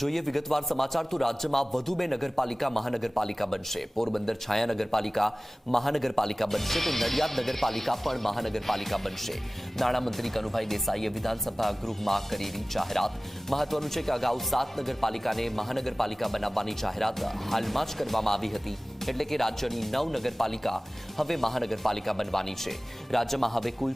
જોઈએ વિગતવાર સમાચાર તો રાજ્યમાં વધુ બે નગરપાલિકા મહાનગરપાલિકા બનશે. પોરબંદર છાયા નગરપાલિકા મહાનગરપાલિકા બનશે તો નડિયાદ નગરપાલિકા પણ મહાનગરપાલિકા બનશે. નાણામંત્રી કનુભાઈ દેસાઈએ વિધાનસભા ગૃહમાં કરેલી જાહેરાત. મહત્વનું છે કે અગાઉ સાત નગરપાલિકાને મહાનગરપાલિકા બનાવવાની જાહેરાત હાલમાં જ કરવામાં આવી હતી. એટલે કે રાજ્યની નવ નગરપાલિકા હવે મહાનગરપાલિકા બનવાની છે. રાજ્યમાં હવે કુલ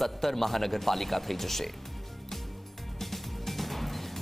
સત્તર મહાનગરપાલિકા થઈ જશે.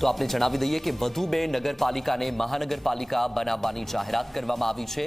તો આપણે જણાવી દઈએ કે વધુ બે નગરપાલિકાને મહાનગરપાલિકા બનાવવાની જાહેરાત કરવામાં આવી છે,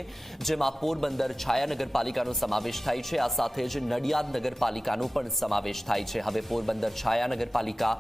જેમાં પોરબંદર છાયા નગરપાલિકાનો સમાવેશ થાય છે. આ સાથે જ નડિયાદ નગરપાલિકાનો પણ સમાવેશ થાય છે. હવે પોરબંદર છાયા નગરપાલિકા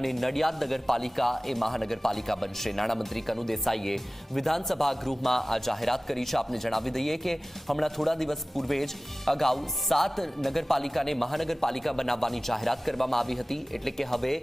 અને નડિયાદ નગરપાલિકા એ મહાનગરપાલિકા બનશે. નાણામંત્રી કનુ દેસાઈએ વિધાનસભા ગૃહમાં આ જાહેરાત કરી છે. આપને જણાવી દઈએ કે હમણાં થોડા દિવસ પૂર્વે જ અગાઉ સાત નગરપાલિકાને મહાનગરપાલિકા બનાવવાની જાહેરાત કરવામાં આવી હતી. એટલે કે હવે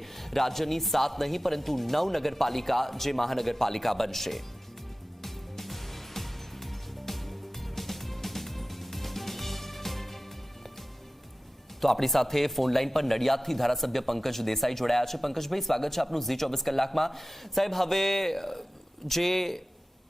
રાજ્યની સાત નહીં, પરંતુ નવ નગરપાલિકા જે મહાનગરપાલિકા બનશે. તો આપણી સાથે ફોન લાઈન પર નડિયાદથી ધારાસભ્ય પંકજ દેસાઈ જોડાયા છે. પંકજભાઈ, સ્વાગત છે આપનું ઝી ચોવીસ કલાકમાં. સાહેબ, હવે જે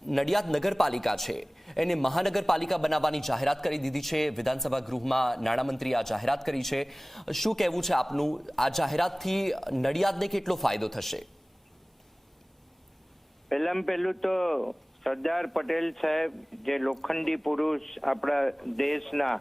નડિયાદ નગરપાલિકા છે, એને મહાનગરપાલિકા બનાવવાની જાહેરાત કરી દીધી છે. વિધાનસભા ગૃહમાં નાણામંત્રી આ જાહેરાત કરી છે. શું કહેવું છે આપનું? આ જાહેરાતથી નડિયાદને કેટલો ફાયદો થશે? પહેલામાં પહેલું તો સરદાર પટેલ સાહેબ જે લોખંડી પુરુષ આપણા દેશના,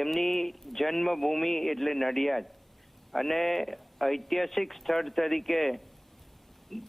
એમની જન્મભૂમિ એટલે નડિયાદ. અને ઐતિહાસિક સ્થળ તરીકે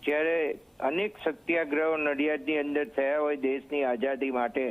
જ્યારે અનેક સત્યાગ્રહો નડિયાદની અંદર થયા હોય દેશની આઝાદી માટે,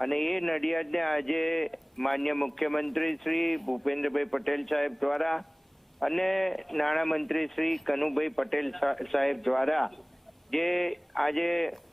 અને એ નડિયાદને આજે માન્ય મુખ્યમંત્રી શ્રી ભૂપેન્દ્રભાઈ પટેલ સાહેબ દ્વારા અને નાણામંત્રી શ્રી કનુભાઈ પટેલ સાહેબ દ્વારા જે આજે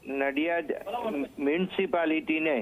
નડિયાદ મ્યુનિસિપાલિટીને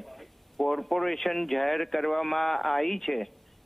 કોર્પોરેશન જાહેર કરવામાં આવી છે,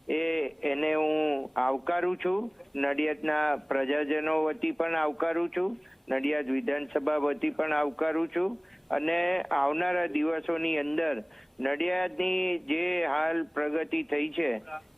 એ એને હું આવકારું છું. નડિયાદના પ્રજાજનો વતી પણ આવકારું છું. નડિયાદ વિધાનસભા વતી પણ આવકારું છું. અને આવનારા દિવસોની અંદર નડિયાદની જે હાલ પ્રગતિ થઈ છે,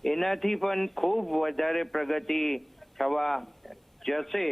એનાથી પણ ખૂબ વધારે પ્રગતિ થવા જશે.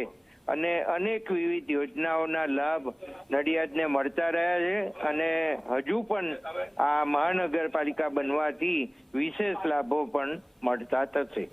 અને અનેક વિવિધ યોજનાઓના લાભ નડિયાદને મળતા રહ્યા છે અને હજુ પણ આ મહાનગરપાલિકા બનવાથી વિશેષ લાભો પણ મળતા થશે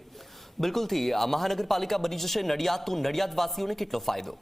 બિલકુલથી આ મહાનગરપાલિકા બની જશે નડિયાદ. તો નડિયાદવાસીઓને કેટલો ફાયદો?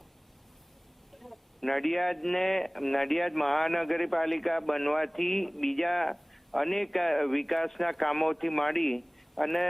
નડિયાદને નડિયાદ મહાનગરપાલિકા બનવાથી બીજા અનેક વિકાસના કામોથી માંડી અને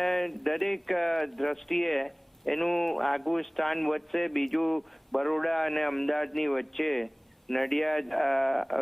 દરેક દ્રષ્ટિએ એનું આગવું સ્થાન વધશે. બીજું બરોડા અને અમદાવાદની વચ્ચે નડિયાદ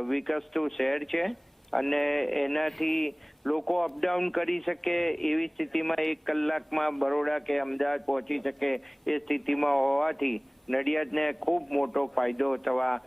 વિકસતું શહેર છે અને એનાથી લોકો અપડાઉન કરી શકે એવી સ્થિતિમાં એક કલાકમાં બરોડા કે અમદાવાદ પહોંચી શકે એ સ્થિતિમાં હોવાથી નડિયાદને ખૂબ મોટો ફાયદો થવા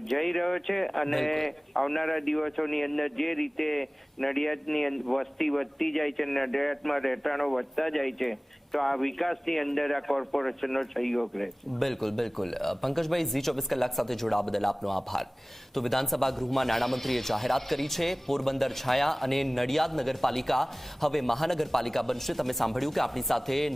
જઈ રહ્યો છે અને આવનારા દિવસોની અંદર જે રીતે નડિયાદની વસ્તી વધતી જાય છે નડિયાદમાં રહેઠાણો વધતા જાય છે તો આ વિકાસની અંદર આ કોર્પોરેશનનો સહયોગ રહેશે બિલકુલ બિલકુલ. પંકજભાઈ, ઝી ચોવીસ કલાક સાથે જોડાવા બદલ આપનો આભાર. તો વિધાનસભા ગૃહમાં નાણામંત્રીએ જાહેરાત કરી છે, પોરબંદર છાયા અને નડિયાદ નગરપાલિકા હવે મહાનગરપાલિકા બનશે. તમે સાંભળ્યું કે આપણી સાથે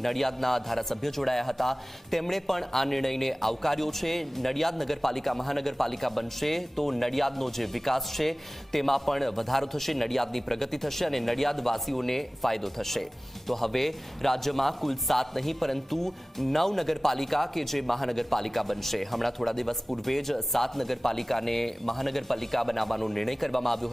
નડિયાદના ધારાસભ્ય જોડાયા હતા. તેમણે પણ આ નિર્ણયને આવકાર્યો છે. નડિયાદ નગરપાલિકા મહાનગરપાલિકા બનશે તો નડિયાદનો જે વિકાસ છે તેમાં પણ વધારો થશે, નડિયાદની પ્રગતિ થશે અને નડિયાદવાસીઓને ફાયદો થશે. તો હવે રાજ્યમાં કુલ સાત નહીં પરંતુ નવ નગરપાલિકા કે જે મહાનગરપાલિકા બનશે હમણાં થોડા દિવસ પૂર્વે જ સાત નગરપાલિકાને મહાનગરપાલિકા બનાવવાનો નિર્ણય કરવામાં આવ્યો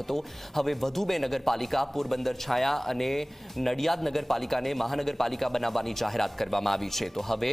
હતો હવે વધુ બે નગરપાલિકા પોરબંદર છાયા અને નડિયાદ નગરપાલિકાને મહાનગરપાલિકા બનાવવાની જાહેરાત કરવામાં આવી છે તો હવે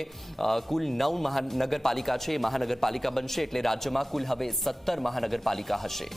કુલ નવ મહાનગરપાલિકા છે મહાનગરપાલિકા બનશે એટલે રાજ્યમાં કુલ હવે સત્તર મહાનગરપાલિકા હશે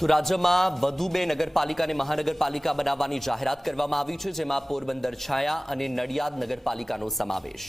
તો રાજ્યમાં વધુ બે નગરપાલિકાને મહાનગરપાલિકા બનાવવાની જાહેરાત કરવામાં આવી છે, જેમાં પોરબંદર છાયા અને નડિયાદ નગરપાલિકાનો સમાવેશ.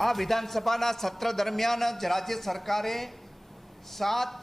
આ વિધાનસભાના સત્ર દરમિયાન જ રાજ્ય સરકારે સાત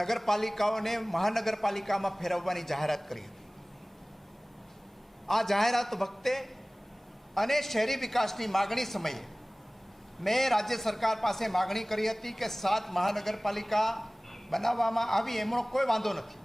નગરપાલિકાઓને મહાનગરપાલિકામાં ફેરવવાની જાહેરાત કરી હતી. આ જાહેરાત વખતે અને શહેરી વિકાસની માગણી સમયે મેં રાજ્ય સરકાર પાસે માગણી કરી હતી કે સાત મહાનગરપાલિકા બનાવવામાં આવી એમનો કોઈ વાંધો નથી.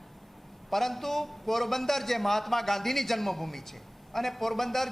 પરંતુ પોરબંદર જે મહાત્મા ગાંધીની જન્મભૂમિ છે અને પોરબંદર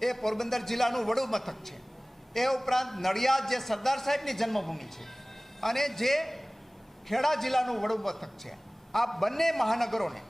એ પોરબંદર જિલ્લાનું વડું મથક છે, એ ઉપરાંત નડિયાદ જે સરદાર સાહેબની જન્મભૂમિ છે અને જે ખેડા જિલ્લાનું વડું મથક છે, આ બંને મહાનગરોને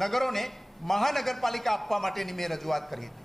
નગરોને મહાનગરપાલિકા આપવા માટેની મેં રજૂઆત કરી હતી.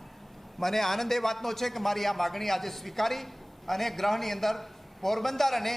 મને આનંદ એ વાતનો છે કે મારી આ માગણી આજે સ્વીકારી અને ગ્રહની અંદર પોરબંદર અને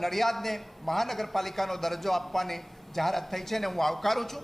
નડિયાદને મહાનગરપાલિકાનો દરજ્જો આપવાની જાહેરાત થઈ છે અને હું આવકારું છું.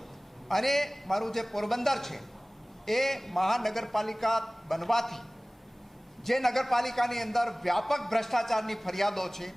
અને મારું જે પોરબંદર છે એ મહાનગરપાલિકા બનવાથી જે નગરપાલિકાની અંદર વ્યાપક ભ્રષ્ટાચારની ફરિયાદો છે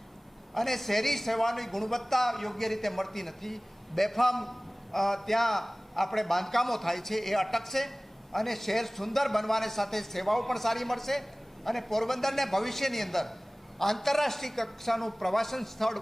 અને શહેરી સેવાની ગુણવત્તા યોગ્ય રીતે મળતી નથી, બેફામ ત્યાં આપણે બાંધકામો થાય છે એ અટકશે. અને શહેર સુંદર બનવાની સાથે સેવાઓ પણ સારી મળશે અને પોરબંદરને ભવિષ્યની અંદર આંતરરાષ્ટ્રીય કક્ષાનું પ્રવાસન સ્થળ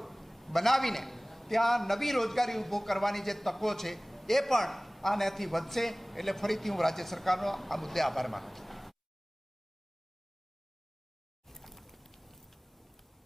બનાવીને ત્યાં નવી રોજગારી ઊભો કરવાની જે તકો છે, એ પણ આનાથી વધશે. એટલે ફરીથી હું રાજ્ય સરકારનો આ મુદ્દે આભાર માનું છું.